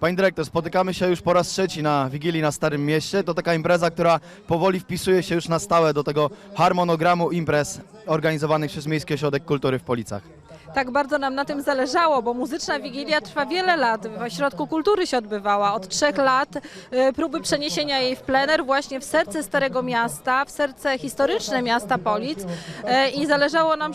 Pani dyrektor, spotykamy się już po raz trzeci na Wigilii na Starym Mieście. To taka impreza, która powoli wpisuje się już na stałe do tego harmonogramu imprez organizowanych przez Miejski Ośrodek Kultury w Policach. Tak bardzo nam na tym zależało, bo muzyczna Wigilia trwa wiele lat. W Ośrodku Kultury się odbywała. Od trzech lat y, próby przeniesienia jej w plener właśnie w serce Starego Miasta, w serce historyczne miasta Polic E, i zależało nam,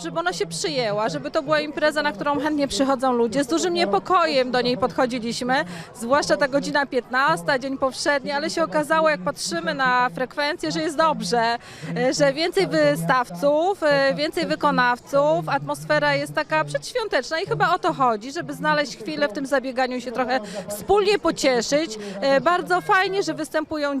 żeby ona się przyjęła, żeby to była impreza, na którą chętnie przychodzą ludzie. Z dużym niepokojem do niej podchodziliśmy, zwłaszcza ta godzina 15, dzień powszedni, ale się okazało, jak patrzymy na frekwencję, że jest dobrze, e, że więcej wystawców, więcej wykonawców, atmosfera jest taka przedświąteczna i chyba o to chodzi, żeby znaleźć chwilę w tym zabieganiu się trochę wspólnie pocieszyć. E, Bardzo fajnie, że występują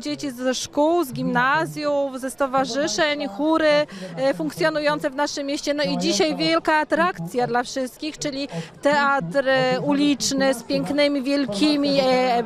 dzieci ze szkół, z gimnazjów, ze stowarzyszeń, chóry e, funkcjonujące w naszym mieście. No i dzisiaj wielka atrakcja dla wszystkich, czyli teatr e, uliczny z pięknymi, wielkimi,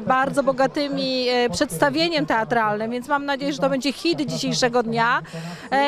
bardzo bogatymi przedstawieniem teatralnym, więc mam nadzieję, że to będzie hit dzisiejszego dnia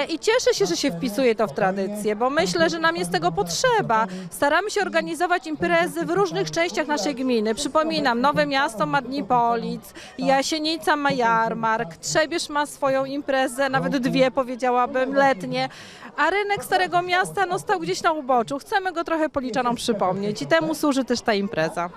i cieszę się, że się wpisuje to w tradycję, bo myślę, że nam jest tego potrzeba. Staramy się organizować imprezy w różnych częściach naszej gminy. Przypominam, Nowe Miasto ma Dni Polic, Jasienica ma jarmark, Trzebież ma swoją imprezę, nawet dwie powiedziałabym, letnie, a rynek Starego Miasta no, stał gdzieś na uboczu. Chcemy go trochę policzanom przypomnieć i temu służy też ta impreza.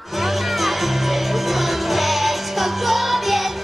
Serczko kobiety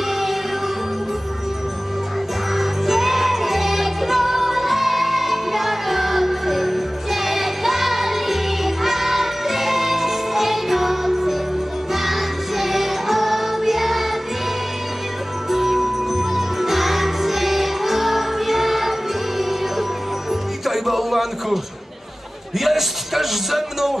Jest też ze mną.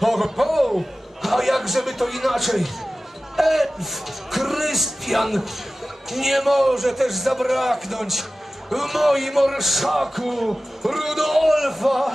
O, o, a jakżeby to inaczej? Elf Krystian nie może też zabraknąć w moim orszaku Rudolfa.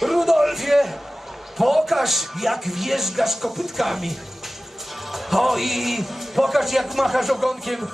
Rudolfie, pokaż jak wjeżdżasz kopytkami. O i pokaż jak machasz ogonkiem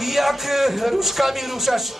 jak e, różkami ruszasz.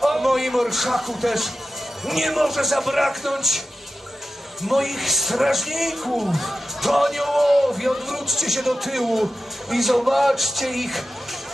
O moim orszaku też nie może zabraknąć moich strażników. To aniołowie, odwróćcie się do tyłu i zobaczcie ich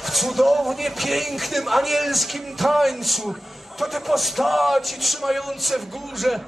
w cudownie pięknym anielskim tańcu. To te postaci trzymające w górze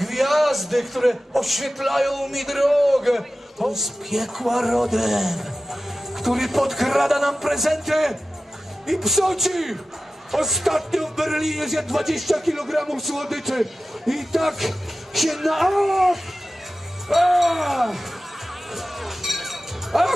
gwiazdy, które oświetlają mi drogę. To z piekła rodem, który podkrada nam prezenty i psoci. Ostatnio w Berlinie zjadł 20 kg słodyczy i tak się na... A! A!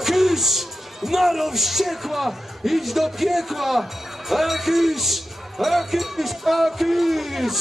Malo wściekła! Idź do piekła! Akiś! Akiś! Akiś!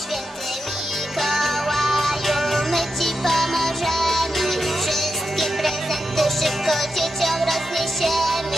Święty Mikołaju, my ci pomożemy. Wszystkie prezenty szybko dzieciom rozniesiemy.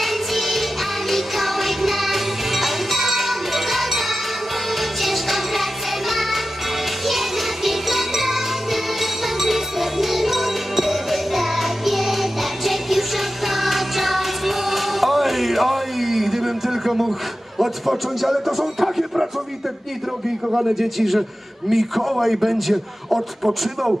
Oj, gdybym tylko mógł odpocząć, ale to są takie pracowite dni, drogie i kochane dzieci, że Mikołaj będzie odpoczywał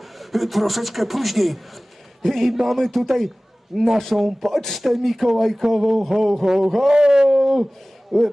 troszeczkę później. I mamy tutaj naszą pocztę mikołajkową. Ho, ho, ho!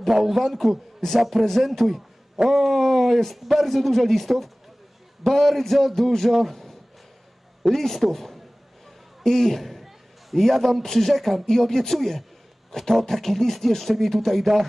Bałwanku, zaprezentuj. O, jest bardzo dużo listów. Bardzo dużo listów. I ja wam przyrzekam i obiecuję, kto taki list jeszcze mi tutaj da,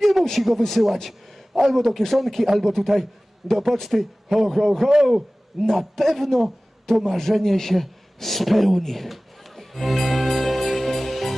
nie musi go wysyłać. Albo do kieszonki, albo tutaj do poczty. Ho, ho, ho! Na pewno to marzenie się spełni.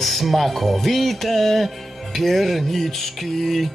Smakowite pierniczki.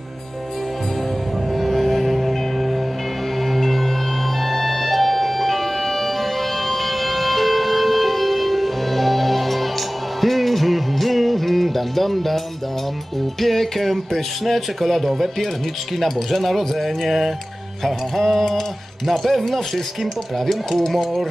Dam, dam, dam, dam. Upiekę pyszne czekoladowe pierniczki na Boże Narodzenie. Ha, ha, ha. Na pewno wszystkim poprawią humor.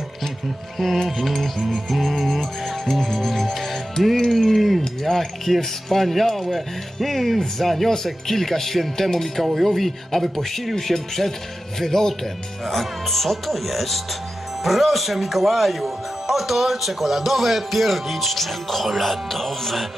Mmm, jakie wspaniałe! Mm, zaniosę kilka świętemu Mikołajowi, aby posilił się przed wylotem. A co to jest? Proszę, Mikołaju, oto czekoladowe pierniczki. Czekoladowe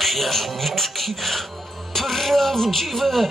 pierniczki. Prawdziwe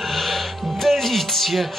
delicje.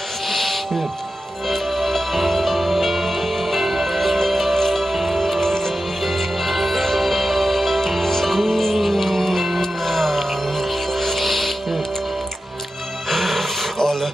Ale,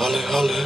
ale, ale,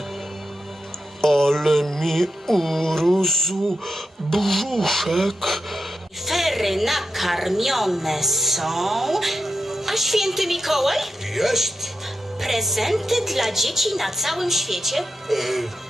ale mi urósł brzuszek. Fery nakarmione są. Święty Mikołaj? Jest. Prezenty dla dzieci na całym świecie?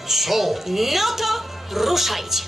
Co? No to ruszajcie.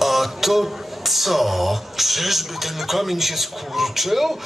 A to co? Czyżby ten kamień się skurczył?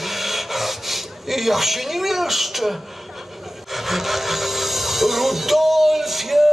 Ja się nie mieszczę. Rudolfie!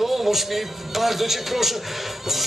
Pomóż mi, bardzo cię proszę.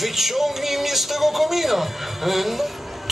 Wyciągnij mnie z tego komina. No,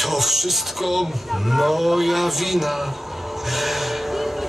to wszystko moja wina.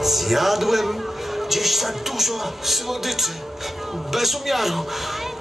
Zjadłem gdzieś za dużo słodyczy. Bez umiaru.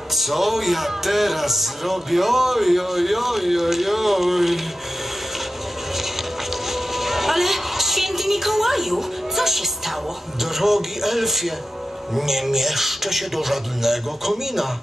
Co ja teraz zrobię? Oj, oj, oj, oj, oj. Ale święty Mikołaju, co się stało? Drogi elfie, nie mieszczę się do żadnego komina.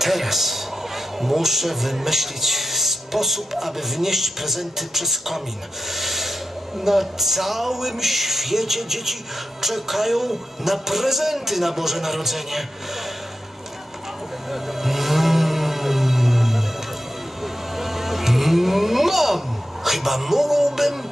Teraz muszę wymyślić sposób, aby wnieść prezenty przez komin. Na całym świecie dzieci czekają na prezenty na Boże Narodzenie. Mm. Mam! Chyba mógłbym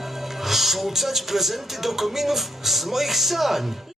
rzucać prezenty do kominów z moich sań.